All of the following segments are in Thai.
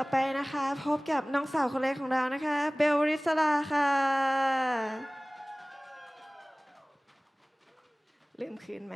ต่อไปนะคะ พบกับน้องสาวคนเล็กของเรานะคะ เบลริสลาค่ะลืมคืนไหม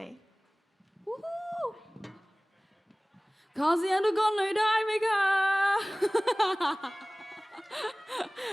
ขอเสียงทุกคนหน่อยได้ไหมคะ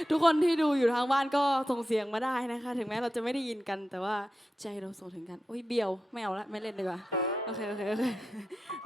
ทุกคนที่ดูอยู่ทางบ้านก็ส่งเสียงมาได้นะคะ ถึงแม้เราจะไม่ได้ยินกันแต่ว่าใจเราส่งถึงกัน อุ้ยเบียว ไม่เอาละ ไม่เล่นดีกว่า โอเค โอเค โอเค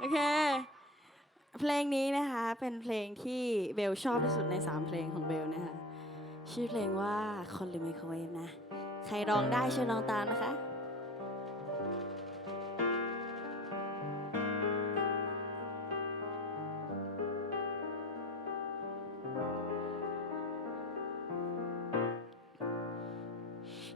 โอเค เพลงนี้นะคะเป็นเพลงที่เบลชอบที่สุดใน 3 เพลงของเบลนะคะชื่อเพลงว่าคนหรือไมโครเวฟนะ ใครร้องได้ช่วยน้องตามนะคะ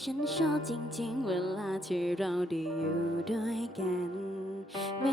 ฉันชอบจริงๆ เวลาที่เราได้อยู่ด้วยกันเว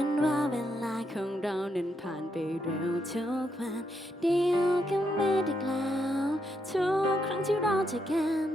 นั้นผ่านไปเร็วทุกวันเดียวกันไม่ได้กล่าวทุกครั้งที่เราเจอกัน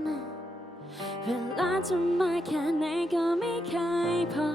เวลาจะมาแค่ไหนก็ไม่เคยพอ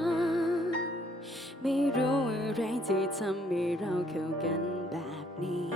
ไม่รู้อะไรที่ทำให้เราเข้ากันแบบนี้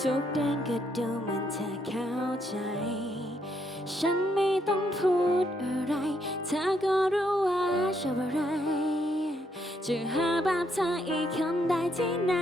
ทุกเรื่องก็ดูเหมือนเธอเข้าใจ ฉันไม่ต้องพูดอะไร เธอก็รู้ว่าชอบอะไร จะหาแบบเธออีกคนได้ที่ไหน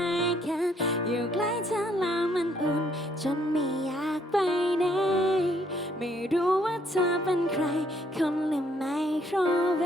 กันอยู่ใกล้เธอแล้วมันอุ่น จนไม่อยากไปไหน ไม่รู้ว่าเธอเป็นใคร คนหรือไม่ครเว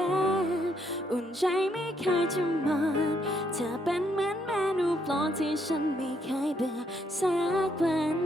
อุ่นใจไม่เคยจะหมดเธอเป็นเหมือนเมนูโปรดที่ฉันไม่เคยเบื่อสักวัน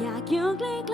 อยากอยู่ใกล้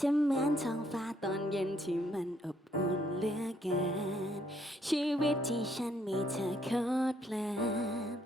จะเหมือนท้องฟ้าตอนเย็นที่มันอบอุ่นเหลือเกิน ชีวิตที่ฉันมีเธอโคตรเพลิน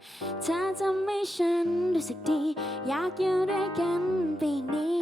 เธอทำให้ฉันรู้สึกดี อยากอยู่ด้วยกันปีนี้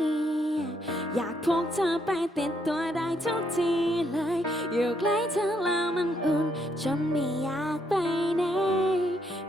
อยากพกเธอไปติดตัวได้ทุกทีเลย อยู่ใกล้เธอแล้วมันอุ่น จนไม่อยากไปไหน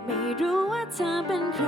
ไม่รู้ว่าเธอเป็นใคร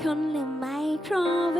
คนหรือไมโครเว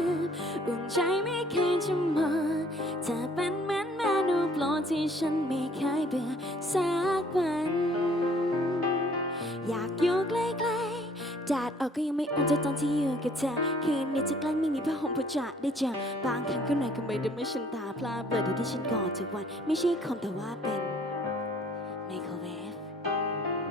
ฟอุ่นใจไม่เคยจะ ฉันไม่เคยเบื่อสักวัน อยากอยู่ใกล้ๆแดดออกก็ยังไม่อุ่นจะตอนที่อยู่กับเธอ คืนนี้จะใกล้ไม่มีผ้าห่มผู้จะได้เจอบางครั้งก็เหน่อยก็ไม่ได้ไม่ฉันตาพลาเบลอเดี๋ยวที่ฉันกอดทุกวัน ไม่ใช่คนแต่ว่าเป็นไมโครเวฟ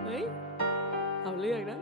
เฮ้ย เอาเรื่องนะ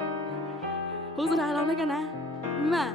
พวกสุดท้ายเราด้วยกันนะมา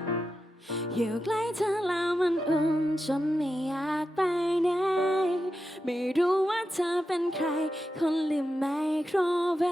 อยู่ใกล้เธอแล้วมันอุ่นจนไม่อยากไปไหน ไม่รู้ เธอเป็นใคร คนหรือไมโครเว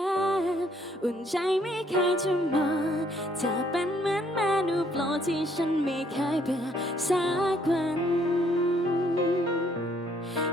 ฟอุ่นใจไม่เคยจะหมดเธอเป็นเหมือนเมนูโปรดที่ฉันไม่เคยเบื่อสักวัน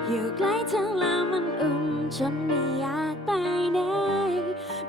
อยู่ใกล้เธอแล้วมันอุ่นจนไม่อยากไปไหน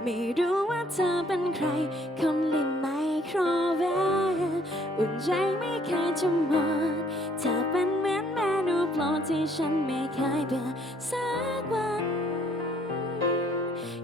ไม่รู้ว่าเธอเป็นใคร คนหรือไมโครเวฟอุ่นใจไม่เคยจะหมดเธอเป็น โปรดที่ฉันไม่เคยเบื่อสักวัน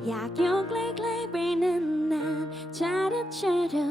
อยากอยู่ใกล้ๆไปนานๆจะได้เจอเธอ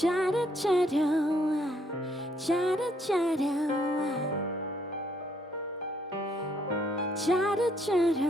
จะได้เจอเธอจะได้เจอเธอ Chada chada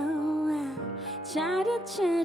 chada chada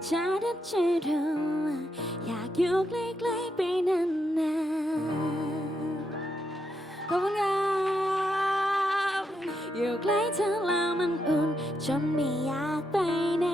chada chada อยากอยู่ใกล้ๆไปนานๆ อยู่ใกล้เธอแล้วมันอุ่น จนไม่อยากไปไหน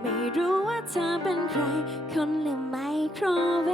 ไม่รู้ว่าเธอเป็นใคร คนหรือไมโครเว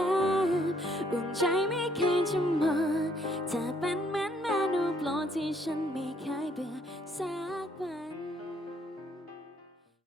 ฟอุ่นใจไม่เคยจะหมดเธอเป็นเหมือนเมนูโปรดที่ฉันไม่เคยเบื่อสัก